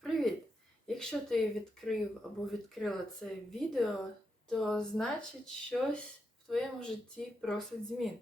Привіт! Якщо ти відкрив або відкрила це відео, то значить щось в твоєму житті просить змін.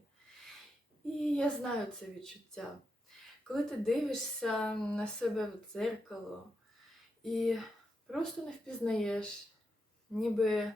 І я знаю це відчуття. Коли ти дивишся на себе в дзеркало і просто не впізнаєш, ніби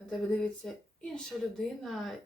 на тебе дивиться інша людина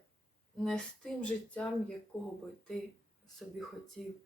не з тим життям, якого би ти собі хотів.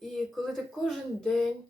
І коли ти кожен день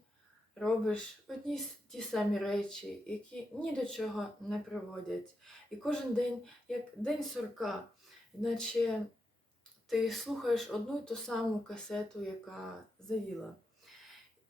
робиш одні ті самі речі, які ні до чого не приводять. І кожен день як день сурка, наче ти слухаєш одну й ту саму касету, яка заїла.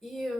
І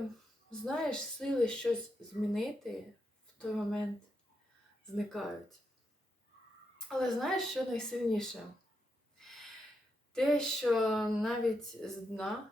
знаєш, сили щось змінити в той момент зникають. Але знаєш, що найсильніше? Те, що навіть з дна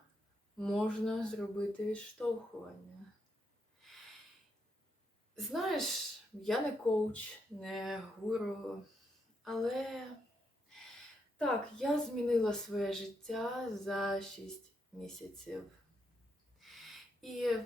можна зробити відштовхування. Знаєш, я не коуч, не гуру, але так, я змінила своє життя за 6 місяців. І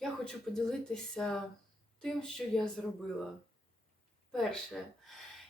я хочу поділитися тим, що я зробила. Перше,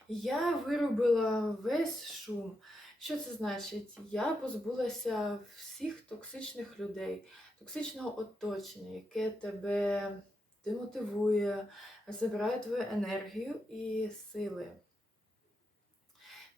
я виробила весь шум. Що це значить? Я позбулася всіх токсичних людей, токсичного оточення, яке тебе демотивує, забирає твою енергію і сили.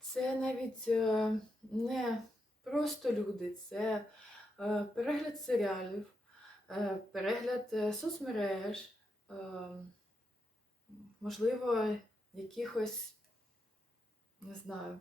Це навіть е, не просто люди, це е, перегляд серіалів, е, перегляд соцмереж, можливо, якихось, не знаю,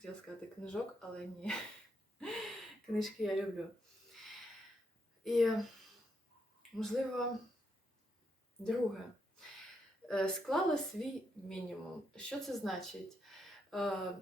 хотіла сказати книжок, але ні. Книжки я люблю. І, можливо, друге. Е, Склала свій мінімум. Що це значить? Е,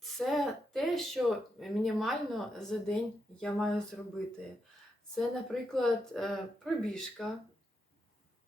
Це те, що мінімально за день я маю зробити. Це, наприклад, е, пробіжка.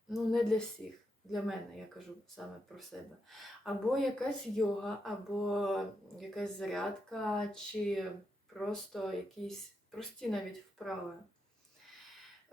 Ну, не для всіх. Для мене, я кажу саме про себе. Або якась йога, або якась зарядка, чи просто якісь прості навіть вправи.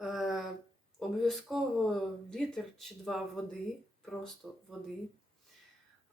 Е, обов'язково літр чи два води, просто води.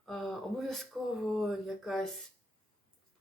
Е, обов'язково якась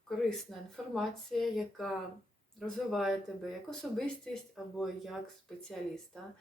корисна інформація, яка розвиває тебе як особистість або як спеціаліста.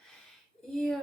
І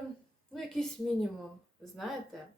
ну, якийсь мінімум, знаєте,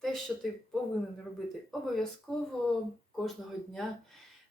те, що ти повинен робити обов'язково кожного дня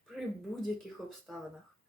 при будь-яких обставинах.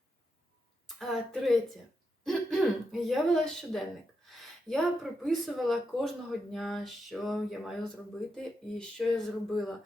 А третє, я вела щоденник. Я прописувала кожного дня, що я маю зробити і що я зробила.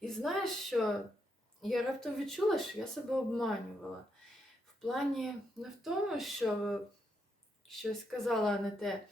І знаєш, що я раптом відчула, що я себе обманювала. В плані не в тому, що щось сказала не те,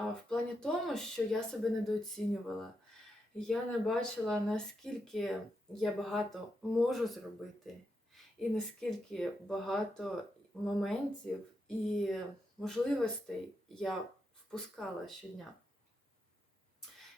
а в плані тому, що я себе недооцінювала. Я не бачила, наскільки я багато можу зробити, і наскільки багато моментів і можливостей я впускала щодня.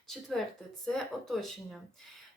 Четверте це оточення.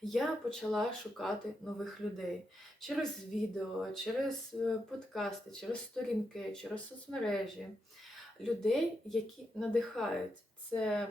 Я почала шукати нових людей через відео, через е, подкасти, через сторінки, через соцмережі. Людей, які надихають. Це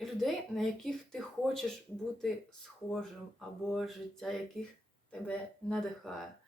людей, на яких ти хочеш бути схожим, або життя яких тебе надихає.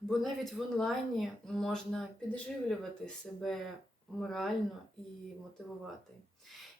Бо навіть в онлайні можна підживлювати себе морально і мотивувати.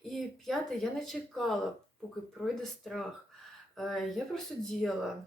І п'яте, я не чекала, поки пройде страх. Е, Я просто діяла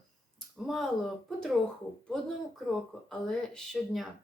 мало, потроху, по одному кроку, але щодня.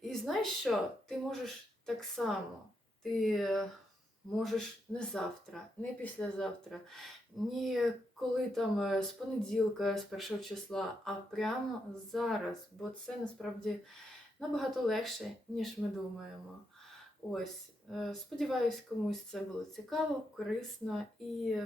І знаєш що? Ти можеш так само. Ти можеш не завтра, не післязавтра, ні коли там е, з понеділка, з першого числа, а прямо зараз. Бо це насправді набагато легше, ніж ми думаємо. Ось, е, сподіваюсь, комусь це було цікаво, корисно і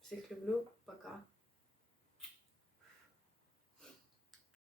всіх люблю. Пока.